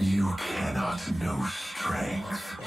You cannot know strength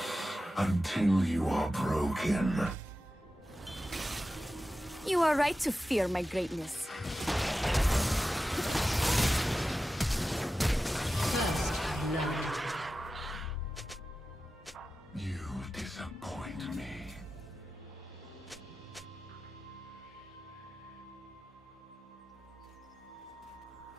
until you are broken. You are right to fear my greatness. First blood.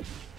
you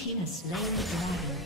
team has slain the dragon.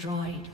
Destroyed.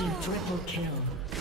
team triple kill.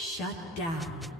Shut down.